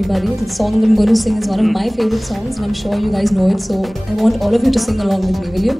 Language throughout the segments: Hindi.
everybody. The song I'm going to sing is one of hmm. my favorite songs, and I'm sure you guys know it. So I want all of you to sing along with me, will you?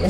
Yeah.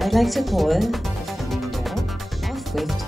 I'd like to call the founder of Wift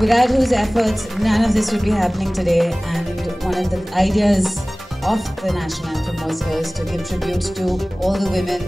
without whose efforts none of this would be happening today. And one of the ideas of the national anthem was hers to give tribute to all the women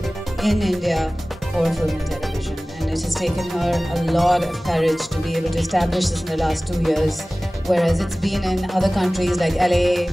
in India for film and television. And it has taken her a lot of courage to be able to establish this in the last two years, whereas it's been in other countries like LA,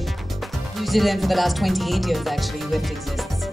New Zealand for the last 28 years actually, WIFT exists.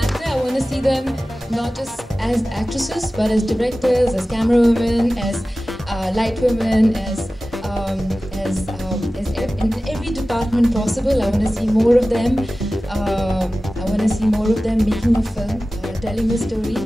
Actor, I want to see them not just as actresses, but as directors, as camera women, as uh, light women, as um, as, um, as in every department possible. I want to see more of them Um I want to see more of them making a film, uh, telling a story,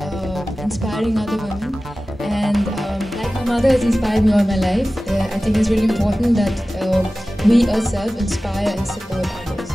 uh, inspiring other women. And um, like my mother has inspired me all my life, uh, I think it's really important that uh, we ourselves inspire and support others.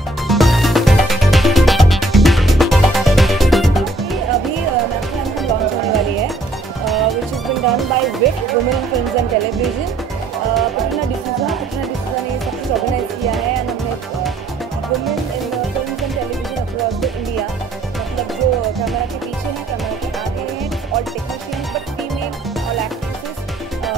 अभी नेशनल एंथम लॉन्च होने वाली है which is been done by with women films and television Patna decision Patna decision ने सब कुछ ऑर्गेनाइज किया है एंड हमने वुमेन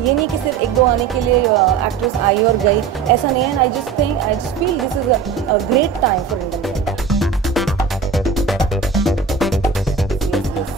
ये नहीं कि सिर्फ़ एक दो आने के लिए एक्ट्रेस आई और गई। ऐसा नहीं है I just think I just feel this is a great time for Indian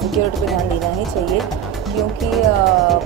security पे ध्यान देना ही चाहिए, क्योंकि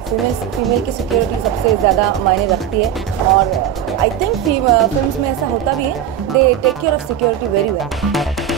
फीमेल फीमेल की सिक्योरिटी सबसे ज़्यादा मायने रखती है। और आई थिंक फ़िल्म में ऐसा होता भी है they take care of security very well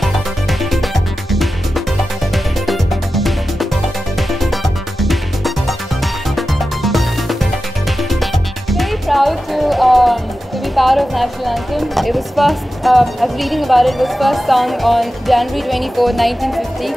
to be part of National Anthem. It was first, um, I was reading about it, it was first sung on January 24, 1950.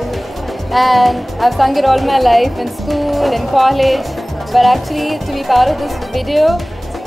And I've sung it all my life in school, in college. But actually, to be part of this video,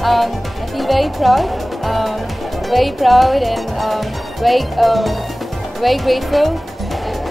um, I feel very proud, um, very proud and um, very, um, very grateful.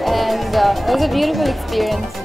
And uh, it was a beautiful experience.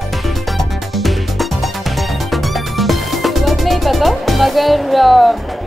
वक्त नहीं पता मगर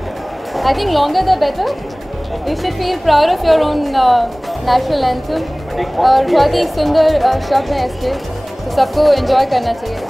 I think longer the better you should feel proud of your own national anthem और बहुत ही सुंदर uh, शब्द हैं इसके। तो सबको एंजॉय करना चाहिए।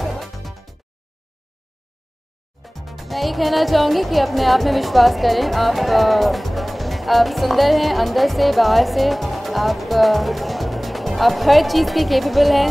मैं ये कहना चाहूँगी कि अपने आप में विश्वास करें। आप uh, आप सुंदर हैं अंदर से बाहर से। आप uh, आप हर चीज़ के केपेबल हैं।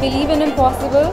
Believe in impossible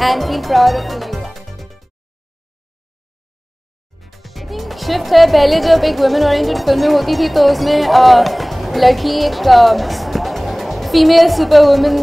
and feel proud of who shift है। पहले जब एक वुमेन ओरिएंटेड फ़िल्में होती थी तो उसमें लड़की एक फीमेल सुपर वुमेन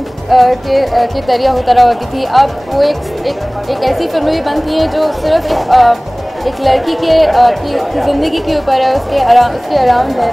के के तरिया होता रहा होती थी। अब वो एक एक एक ऐसी फ़िल्में भी बनती हैं जो सिर्फ़ एक एक लड़की के की, ज़िंदगी के ऊपर है उसके अरा, उसके अराउंड है।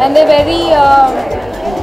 And they very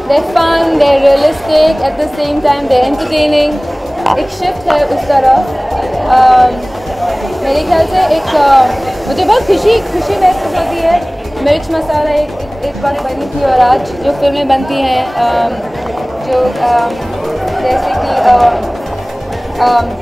they fun they realistic at the same time they entertaining एक शिफ्ट है उस अम, मेरे ख्याल से एक मुझे बहुत खुशी खुशी महसूस होती है। मिर्च मसाला एक एक, बार बनी थी और आज जो फ़िल्में बनती हैं जो जैसे कि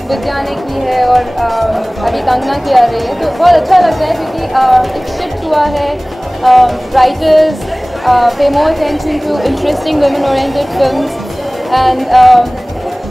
विद्या ने की है और अभी कंगना की आ रही है तो बहुत अच्छा लगता है क्योंकि एक शिफ्ट हुआ है। राइटर्स पे more attention to interesting women oriented film and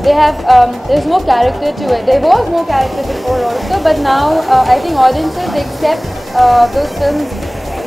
they have um, there's more character to it. There was more character before also, but now uh, I think audiences they accept uh, those films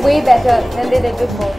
way better than they did before.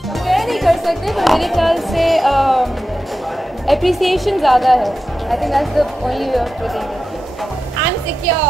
Compare नहीं कर सकते पर मेरे ख्याल से अप्रिसिएशन ज़्यादा है I think that's the only way of putting it I am secure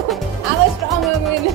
I am strong woman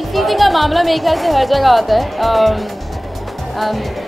इसी का मामला मेरे ख्याल से हर जगह आता है um, um,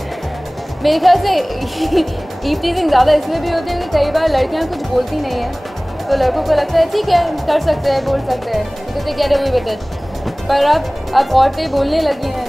मेरे ख्याल से ईव टीजिंग ज़्यादा इसलिए भी होती है कि कई बार लड़कियाँ कुछ बोलती नहीं हैं। तो लड़कों को लगता है ठीक है कर सकते हैं बोल सकते हैं। Because they get away with it पर अब अब औरतें बोलने लगी हैं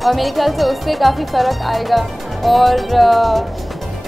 और मेरे ख्याल से उससे काफ़ी फ़र्क आएगा। और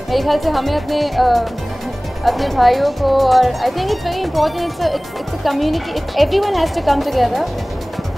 मेरे ख्याल से हमें अपने uh, अपने भाइयों को और I think it's very important it's it's a community it's every one has to come together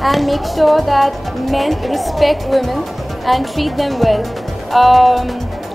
and make sure that man respect women and treat them well um,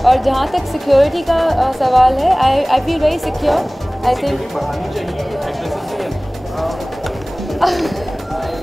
और जहाँ तक सिक्योरिटी का uh, सवाल है I I feel very secure I think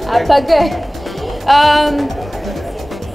आप थक गए।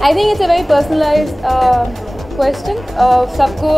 I think it's a very personalize question सबको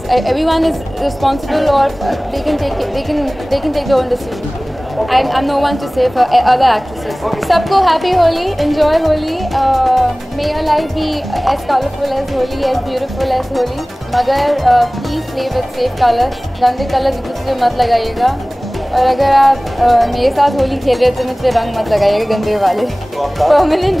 एवरी वन इज़ रिस्पॉन्सिबल और लेकिन लेकिन take they can decision I'm, I'm no one to say for other actresses. सबको happy Holi, enjoy Holi. Uh, may your life be as colorful as Holi, as beautiful as Holi. मगर uh, please play with safe colors. गंदे एक दूसरे मत लगाइएगा. और अगर आप आ, मेरे साथ होली खेल रहे तो मुझ पर रंग मत लगाइएगा गंदे वाले। परमानेंट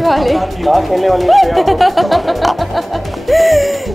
वाले।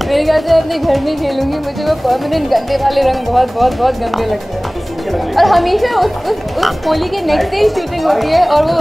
मेरे ख्याल से अपने घर में खेलूँगी मुझे वो परमानेंट गंदे वाले रंग बहुत बहुत बहुत गंदे लगते हैं। और हमेशा उस उस, उस होली के नेक्स्ट डे शूटिंग होती है और वो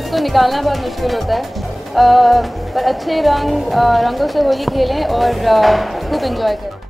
उसको निकालना बहुत मुश्किल होता है। आ, पर अच्छे रंग रंगों से होली खेलें और खूब इंजॉय करें।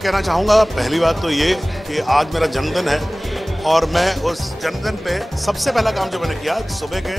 कहना चाहूँगा पहली बात तो ये कि आज मेरा जन्मदिन है और मैं उस जन्मदिन पे सबसे पहला काम जो मैंने किया सुबह के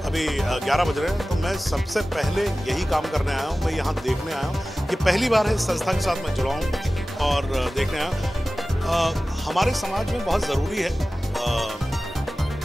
अभी 11 बज रहे हैं तो मैं सबसे पहले यही काम करने आया हूँ मैं यहाँ देखने आया हूँ ये पहली बार है संस्था के साथ मैं जुड़ा हूँ और देखने आया हमारे समाज में बहुत ज़रूरी है आ,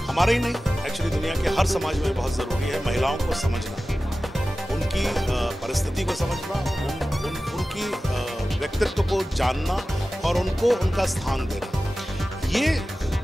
हमारे ही नहीं एक्चुअली दुनिया के हर समाज में बहुत ज़रूरी है महिलाओं को समझना उनकी परिस्थिति को समझना उन, उन, उनकी व्यक्तित्व को जानना और उनको उनका स्थान देना। ये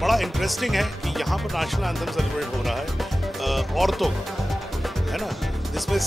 बड़ा इंटरेस्टिंग है कि यहाँ पर नेशनल एंथम सेलिब्रेट हो रहा है औरतों का, है ना? जिसमें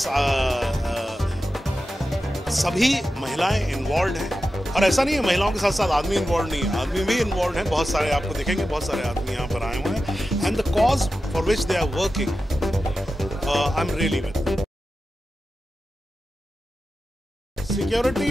सभी महिलाएँ इन्वॉल्व हैं। और ऐसा नहीं है महिलाओं के साथ साथ आदमी इन्वॉल्व नहीं है। आदमी भी इन्वॉल्व हैं, बहुत सारे आपको देखेंगे, बहुत सारे आदमी यहाँ पर आए हुए हैं। And the cause for which they are working I am really with security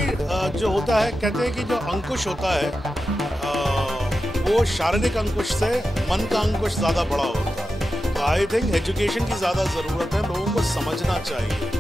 जो होता है, कहते हैं कि जो अंकुश होता है वो शारीरिक अंकुश से मन का अंकुश ज़्यादा बड़ा होता है। तो आई थिंक एजुकेशन की ज़्यादा ज़रूरत है, लोगों को समझना चाहिए।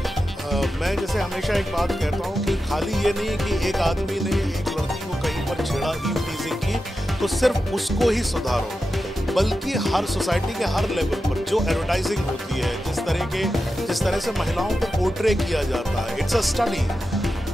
मैं जैसे हमेशा एक बात कहता हूँ कि खाली ये नहीं कि एक आदमी ने एक लड़की को कहीं पर छेड़ा ईव टीजिंग की तो सिर्फ़ उसको ही सुधारो। बल्कि हर सोसाइटी के हर लेवल पर जो एडवर्टाइजिंग होती है, जिस तरह के, जिस तरह से महिलाओं को पोर्ट्रे किया जाता है इट्स अ स्टडी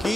कि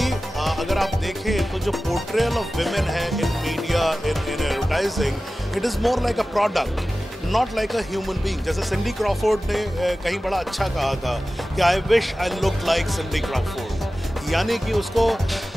अगर आप देखें तो जो पोर्ट्रेल ऑफ़ वेमेन है in media in in advertising it is more like a product not like a human being जैसे सिंडी क्रॉफोर्ड ने कहीं बड़ा अच्छा कहा था कि I wish I look like Cindy Crawford यानी कि उसको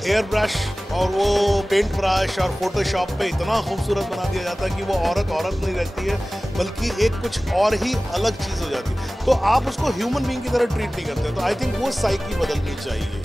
एयर ब्रश और वो पेंट ब्रश और फोटोशॉप पे इतना खूबसूरत बना दिया जाता है कि वो औरत औरत नहीं रहती है, बल्कि एक कुछ और ही अलग चीज़ हो जाती है। तो आप उसको ह्यूमन बींग की तरह ट्रीट नहीं करते तो आई थिंक वो साइकी बदलनी चाहिए।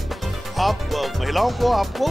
आप महिलाओं को आपको,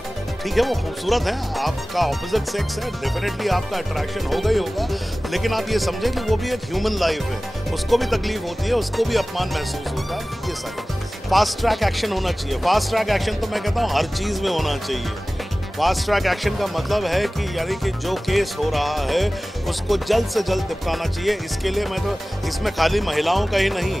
ठीक है, वो खूबसूरत है, आपका ऑपोजिट सेक्स है डेफिनेटली आपका अट्रैक्शन होगा ही होगा, लेकिन आप ये समझें कि वो भी एक ह्यूमन लाइफ है, उसको भी तकलीफ़ होती है, उसको भी अपमान महसूस होता है, ये सारी फास्ट ट्रैक एक्शन होना चाहिए। फास्ट ट्रैक एक्शन तो मैं कहता हूँ, हर चीज़ में होना चाहिए। फास्ट ट्रैक एक्शन का मतलब है कि, यानी कि जो केस हो रहा है, उसको जल्द से जल्द निपटाना चाहिए। इसके लिए मैं तो इसमें खाली महिलाओं का ही नहीं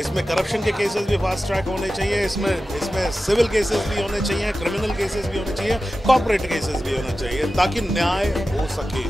इसमें करप्शन के केसेस भी फास्ट ट्रैक होने चाहिए, इसमें इसमें सिविल केसेस भी होने चाहिए क्रिमिनल केसेस भी होने चाहिए कॉपरेट केसेस भी होने चाहिए, ताकि न्याय हो सके,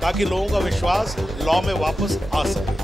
ताकि लोगों का विश्वास लॉ में वापस आ सके।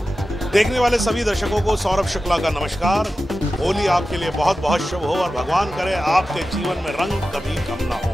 देखने वाले सभी दर्शकों को सौरभ शुक्ला का नमस्कार। होली आपके लिए बहुत बहुत शुभ हो और भगवान करे, आपके जीवन में रंग कभी कम ना हो।